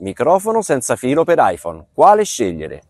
Microfono senza filo per iPhone. Quale scegliere?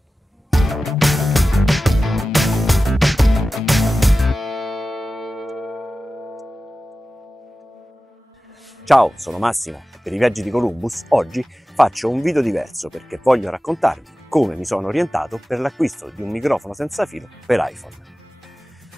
Ciao, sono Massimo e per i viaggi di Columbus oggi faccio un video diverso perché voglio raccontarvi come mi sono orientato per l'acquisto di un microfono senza filo per iPhone.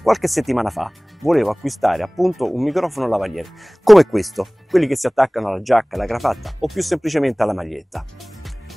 Qualche settimana fa volevo acquistare appunto un microfono lavaliere, come questo, quelli che si attaccano alla giacca, alla cravatta o più semplicemente alla maglietta,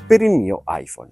per il mio iPhone.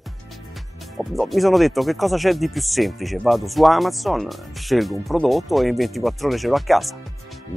Mi sono detto che cosa c'è di più semplice, vado su Amazon, scelgo un prodotto e in 24 ore ce l'ho a casa.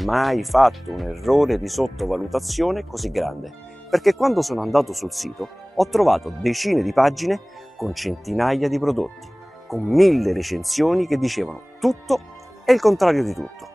Mai fatto un errore di sottovalutazione così grande, perché quando sono andato sul sito ho trovato decine di pagine con centinaia di prodotti, con mille recensioni che dicevano tutto e il contrario di tutto,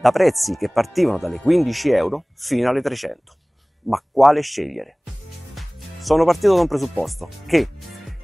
da prezzi che partivano dalle 15 euro fino alle 300. Ma quale scegliere? Sono partito da un presupposto, che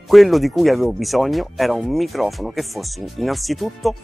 quello di cui avevo bisogno era un microfono che fosse innanzitutto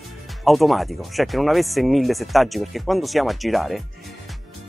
automatico, cioè che non avesse mille settaggi, perché quando siamo a girare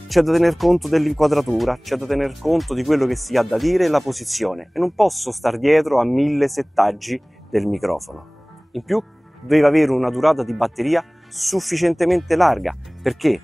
c'è da tener conto dell'inquadratura, c'è da tener conto di quello che si ha da dire e la posizione e non posso star dietro a mille settaggi del microfono. In più deve avere una durata di batteria sufficientemente larga perché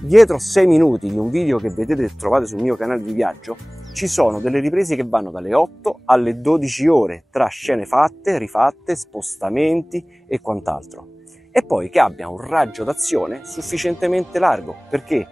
dietro 6 minuti di un video che vedete e trovate sul mio canale di viaggio ci sono delle riprese che vanno dalle 8 alle 12 ore tra scene fatte, rifatte, spostamenti e quant'altro. E poi che abbia un raggio d'azione sufficientemente largo perché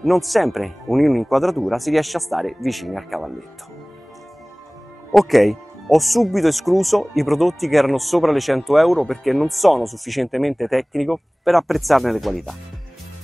non sempre in un'inquadratura si riesce a stare vicini al cavalletto. Ok, ho subito escluso i prodotti che erano sopra le 100 euro perché non sono sufficientemente tecnico per apprezzarne le qualità.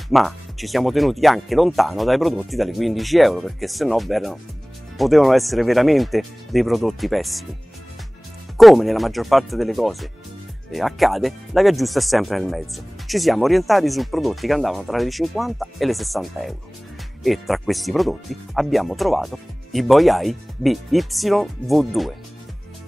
Ma ci siamo tenuti anche lontano dai prodotti dalle 15 euro perché se no potevano essere veramente dei prodotti pessimi. Come nella maggior parte delle cose eh, accade, la via giusta è sempre nel mezzo. Ci siamo orientati su prodotti che andavano tra le 50 e le 60 euro e tra questi prodotti abbiamo trovato i Boyai BYV2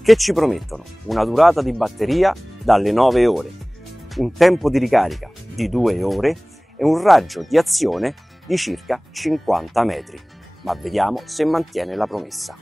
che ci promettono una durata di batteria dalle 9 ore, un tempo di ricarica di 2 ore e un raggio di azione di circa 50 metri. Ma vediamo se mantiene la promessa.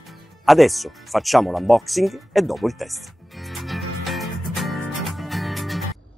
Adesso facciamo l'unboxing e dopo il test.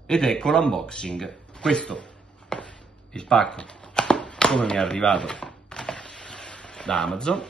Ed ecco l'unboxing. Questo il pacco come mi è arrivato da Amazon.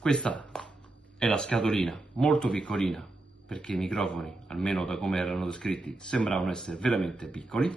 Questa è la scatolina molto piccolina perché i microfoni, almeno da come erano descritti, sembravano essere veramente piccoli.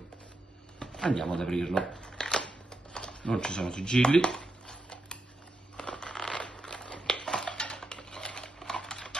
Andiamo ad aprirlo. Non ci sono sigilli.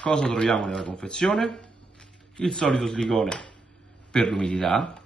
Cosa troviamo nella confezione? Il solito sligone per l'umidità.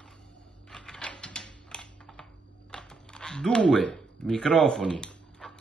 Due microfoni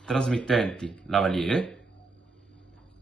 trasmittenti lavalier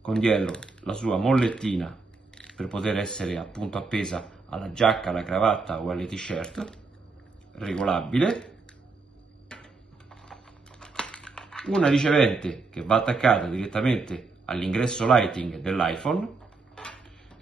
con dietro la sua mollettina per poter essere appunto appesa alla giacca, alla cravatta o alle t-shirt, regolabile, una ricevente che va attaccata direttamente all'ingresso lighting dell'iPhone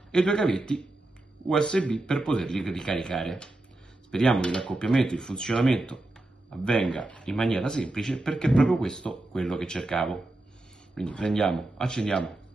e due cavetti USB per poterli ricaricare. Speriamo che l'accoppiamento il funzionamento avvenga in maniera semplice perché è proprio questo quello che cercavo. Quindi prendiamo, accendiamo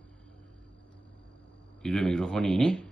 i due microfonini.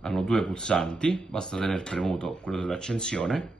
Hanno due pulsanti basta tenere premuto quello dell'accensione.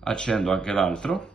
Accendo anche l'altro.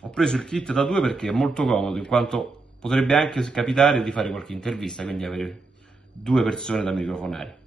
Ho preso il kit da due perché è molto comodo in quanto potrebbe anche capitare di fare qualche intervista quindi avere due persone da microfonare.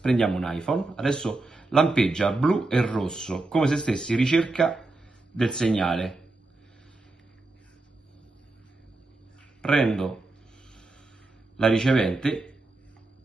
Prendiamo un iPhone. Adesso lampeggia blu e rosso come se stessi in ricerca del segnale. Prendo la ricevente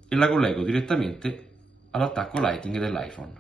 e la collego direttamente all'attacco lighting dell'iPhone.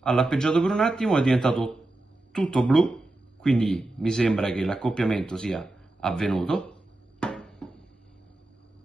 Ha lampeggiato per un attimo, è diventato tutto blu, quindi mi sembra che l'accoppiamento sia avvenuto.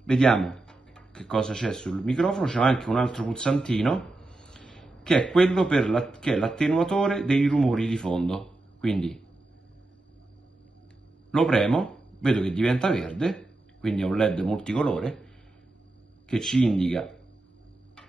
Vediamo che cosa c'è sul microfono, c'è anche un altro pulsantino che è quello per la, che è l'attenuatore dei rumori di fondo. Quindi lo premo, vedo che diventa verde quindi è un led multicolore che ci indica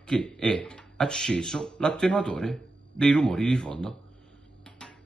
che è acceso l'attenuatore dei rumori di fondo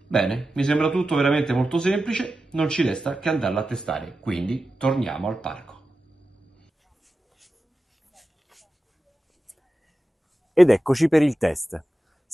Bene, mi sembra tutto veramente molto semplice, non ci resta che andarla a testare, quindi torniamo al parco. Ed eccoci per il test.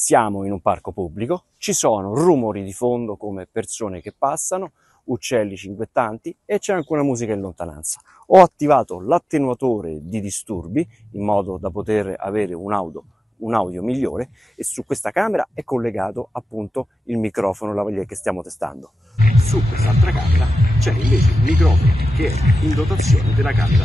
Siamo in un parco pubblico, ci sono rumori di fondo come persone che passano, uccelli cinguettanti e c'è anche una musica in lontananza. Ho attivato l'attenuatore di disturbi in modo da poter avere un audio, un audio migliore e su questa camera è collegato appunto il microfono lavalier che stiamo testando. Su quest'altra camera c'è invece il microfono che è in dotazione della camera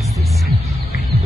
stessa.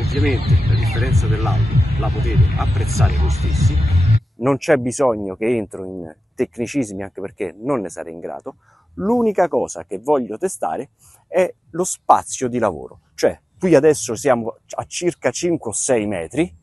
Ovviamente la differenza dell'audio la potete apprezzare voi stessi, non c'è bisogno che entro in tecnicismi anche perché non ne sarei in grado, l'unica cosa che voglio testare è lo spazio di lavoro, cioè qui adesso siamo a circa 5 o 6 metri,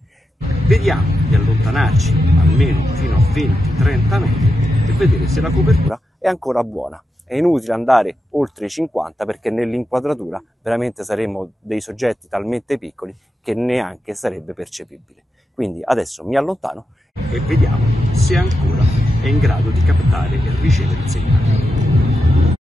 vediamo di allontanarci almeno fino a 20-30 metri e vedere se la copertura è ancora buona. È inutile andare oltre i 50 perché nell'inquadratura veramente saremmo dei soggetti talmente piccoli che neanche sarebbe percepibile. Quindi adesso mi allontano e vediamo se ancora è in grado di captare e ricevere il segnale.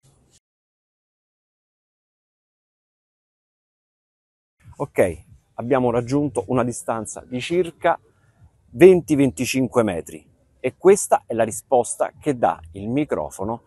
Ok, abbiamo raggiunto una distanza di circa 20-25 metri e questa è la risposta che dà il microfono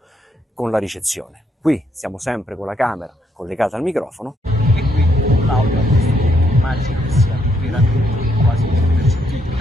con la ricezione. Qui siamo sempre con la camera collegata al microfono e qui l'audio immagino che sia veramente quasi impercettibile.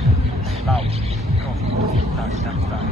L'audio, il microfono, la camera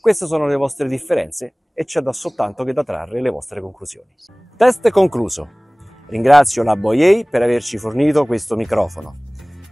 Queste sono le vostre differenze e c'è da soltanto che da trarre le vostre conclusioni. Test concluso. Ringrazio la Boyei per averci fornito questo microfono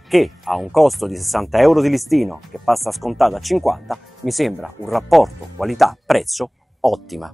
che a un costo di 60 euro di listino che passa scontato a 50 mi sembra un rapporto qualità-prezzo ottima.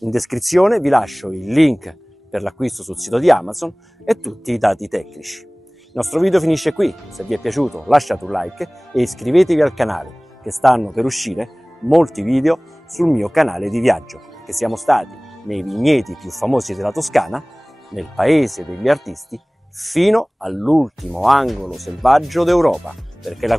In descrizione vi lascio il link per l'acquisto sul sito di Amazon e tutti i dati tecnici. Il nostro video finisce qui, se vi è piaciuto lasciate un like e iscrivetevi al canale che stanno per uscire molti video sul mio canale di viaggio, che siamo stati nei vigneti più famosi della Toscana, nel paese degli artisti fino all'ultimo angolo selvaggio d'Europa, perché la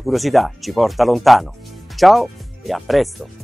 curiosità ci porta lontano. Ciao e a presto!